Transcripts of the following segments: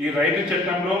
ఈ రైతు చట్టంలో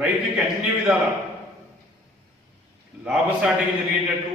రైతుకి అన్ని విధాల లాభసాటికి జరిగేటట్టు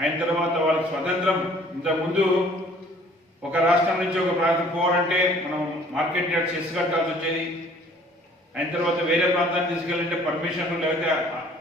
అయిన తర్వాత వాళ్ళకి స్వతంత్రం. ఇంతకుముందు ఒక రాష్ట్రం నుంచి ఒక ప్రాంతం పోవాలంటే మనం మార్కెట్ యార్డ్ చెస్ కట్టాల్సి వచ్చేది. అయిన తర్వాత వేరే ప్రాంతాన్ని తీసుకెళ్ళాలంటే పర్మిషన్లు లేకపోతే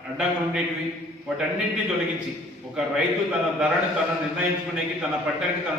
అడ్డంకులు ఉండేటివి. వాటన్నింటినీ తొలగించి ఒక రైతు తన ధరను తను నిర్ణయించుకునేకి తన పంటకి తన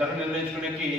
ధర నిర్ణయించుకునేకి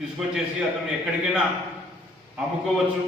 తీసుకొచ్చేసి అతను ఎక్కడికైనా అమ్ముకోవచ్చు.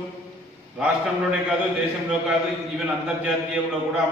రాష్ట్రంలోనే కాదు దేశంలో కాదు ఈవెన్ అంతర్జాతీయంలో కూడా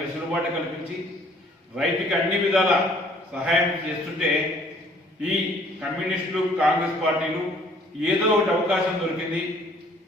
వెసులుబాటు కల్పించి రైతుకి అన్ని విధాల సహాయం చేస్తుంటే ఈ కమ్యూనిస్టులు కాంగ్రెస్ పార్టీలు ఏదో ఒకటి అవకాశం దొరికింది.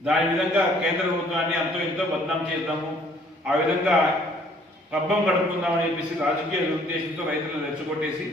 దాని విధంగా కేంద్ర ప్రభుత్వాన్ని అంతో ఎంతో బద్నాం చేద్దాము. ఆ విధంగా కబ్బం గడుపుకుందామని చెప్పేసి రాజకీయ ఉద్దేశంతో రైతులను రెచ్చగొట్టేసి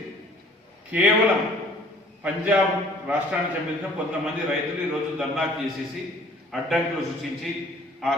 కేవలం పంజాబ్ రాష్ట్రానికి సంబంధించిన కొంతమంది రైతులు ఈరోజు ధర్నాకు చేసేసి అడ్డంకులు సృష్టించి ఆ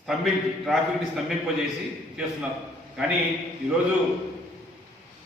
స్తంభించి ట్రాఫిక్ని స్తంభింపజేసి చేస్తున్నారు. కానీ ఈరోజు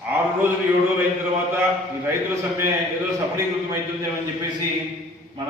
ఆరు రోజులు ఏడు రోజులు అయిన తర్వాత ఈ రైతుల సమ్మె ఏదో సఫలీకృతం చెప్పేసి మన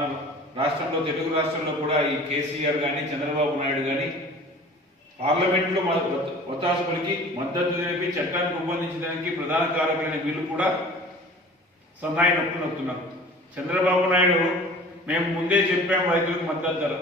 రాష్ట్రంలో తెలుగు రాష్ట్రంలో కూడా ఈ కేసీఆర్ కానీ చంద్రబాబు నాయుడు కానీ పార్లమెంట్లో మన ఒత్తాసుకులకి మద్దతు తెలిపి చట్టాన్ని రూపొందించడానికి ప్రధాన కారకులైన వీళ్ళు కూడా సన్నాయి నొప్పులు నొక్కుతున్నారు. చంద్రబాబు నాయుడు మేము ముందే చెప్పాం రైతులకు మద్దతు ధర.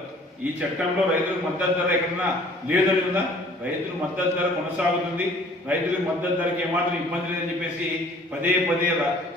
ఈ చట్టంలో రైతులకు మద్దతు ధర ఎక్కడన్నా లేదని ఉందా రైతులకు మద్దతు ధర కొనసాగుతుంది. రైతులకు మద్దతు ధరకి ఏమాత్రం ఇబ్బంది లేదని చెప్పేసి పదే పదే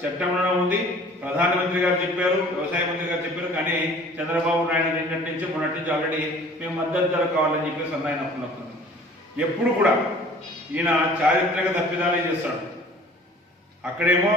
చట్టంలో ఉంది. ప్రధానమంత్రి గారు చెప్పారు వ్యవసాయ మంత్రి గారు చెప్పారు కానీ చంద్రబాబు నాయుడు నిన్నటి నుంచి మొన్నటి నుంచి ఆల్రెడీ మేము మద్దతు ధర కావాలని చెప్పేసి అన్నాయన నొప్పుకున్నాం ఎప్పుడు కూడా ఈయన చారిత్రక తప్పిదాలే చేస్తాడు. అక్కడేమో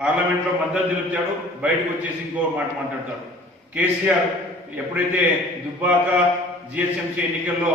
పార్లమెంట్లో మద్దతు తెలుపుతాడు బయటకు వచ్చేసి ఇంకో మాట మాట్లాడతాడు. కేసీఆర్ ఎప్పుడైతే దుబ్బాక జిహెచ్ఎంసీ ఎన్నికల్లో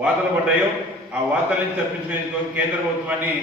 వార్తలు పడ్డాయో ఆ వార్తల నుంచి తప్పించుకునేందుకు కేంద్ర ప్రభుత్వాన్ని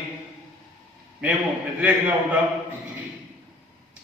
మేము వ్యతిరేకంగా ఉంటాం.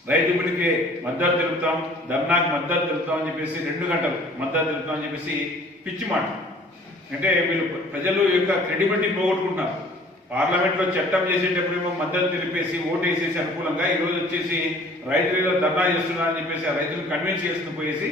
రైతు బిడ్డకి మద్దతు తెలుపుతాం ధర్నాకు మద్దతు తెలుపుతాం అని చెప్పేసి రెండు గంటలు మద్దతు తెలుపుతాం అని చెప్పేసి పిచ్చి మాట. అంటే వీళ్ళు ప్రజలు యొక్క క్రెడిబిలిటీ పోగొట్టుకుంటున్నారు. పార్లమెంట్లో చట్టం చేసేటప్పుడేమో మద్దతు తెలిపేసి ఓటు వేసేసి అనుకూలంగా ఈ రోజు వచ్చేసి రైతులు ధర్నా చేస్తున్నారని చెప్పేసి ఆ రైతులు కన్విన్స్ చేసుకుని పోయేసి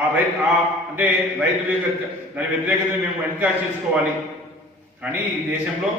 ఆ రైతు ఆ అంటే రైతుల యొక్క దాని వ్యతిరేకత మేము ఎన్కాష్ చేసుకోవాలి. కానీ ఈ దేశంలో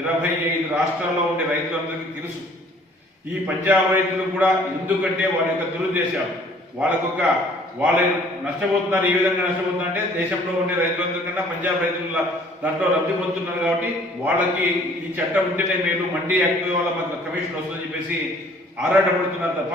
ఇరవై ఐదు రాష్ట్రాల్లో ఉండే రైతులందరికీ తెలుసు. ఈ పంజాబ్ రైతులు కూడా ఎందుకంటే వాళ్ళ యొక్క దురుద్దేశాలు వాళ్ళకొక వాళ్ళు నష్టపోతున్నారు ఏ విధంగా నష్టపోతున్నారు అంటే దేశంలో ఉండే రైతులందరికన్నా పంజాబ్ రైతుల దాంట్లో లబ్ధి పొందుతున్నారు కాబట్టి వాళ్ళకి ఈ చట్టం ఉంటేనే మేలు మండీ యాక్ట్ వల్ల మాకు కమిషన్ వస్తుందని చెప్పేసి ఆరాటపడుతున్నారు తప్ప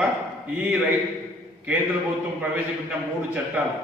ఈ రై కేంద్ర ప్రభుత్వం ప్రవేశపెట్టిన మూడు చట్టాలు.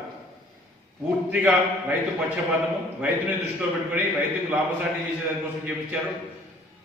పూర్తిగా రైతు పక్షపాతము రైతుని దృష్టిలో పెట్టుకొని రైతుకు లాభసాటి చేసే కోసం చేపించారు.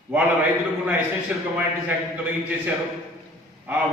వాళ్ళ రైతులకున్న ఎసెన్షియల్ కమాడిటీస్ యాక్ట్ తొలగించేశారు.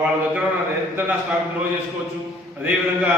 వాళ్ళ దగ్గర ఎంత స్టాక్ నిల్వ చేసుకోవచ్చు. అదేవిధంగా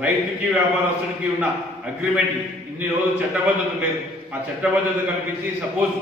రైతుకి వ్యాపారస్తుడికి ఉన్న అగ్రిమెంట్ ఇన్ని రోజులు చట్టబద్ధత లేదు ఆ చట్టబద్ధత కల్పించి సపోజ్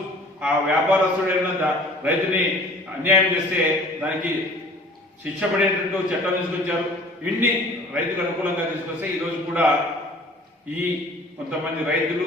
ఆ వ్యాపారస్తుడు ఏమైనా రైతుని అన్యాయం చేస్తే దానికి శిక్ష పడేటట్టు చట్టం తీసుకొచ్చారు. ఇన్ని రైతుకు అనుకూలంగా తీసుకొస్తే ఈరోజు కూడా ఈ కొంతమంది రైతులు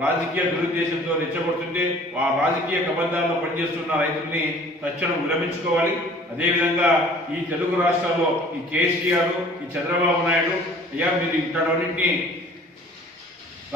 రాజకీయ దురుద్దేశంతో రెచ్చగొడుతుంటే ఆ రాజకీయ కబంధాల్లో పనిచేస్తున్న రైతుల్ని తక్షణం విరమించుకోవాలి. అదేవిధంగా ఈ తెలుగు రాష్ట్రాల్లో ఈ కేసీఆర్ ఈ చంద్రబాబు నాయుడు అయ్యా మీరు ఇక్కడన్నింటినీ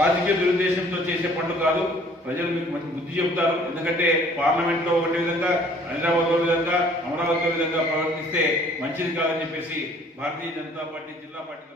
రాజకీయ దురుద్దేశంతో చేసే పనులు కాదు. ప్రజలు మీకు మంచి బుద్ధి చెప్తారు ఎందుకంటే పార్లమెంట్లో ఒకటే ఒకటి విధంగా హైదరాబాద్లో విధంగా అమరావతి విధంగా ప్రవర్తిస్తే మంచిది కాదని చెప్పేసి భారతీయ జనతా పార్టీ జిల్లా పార్టీ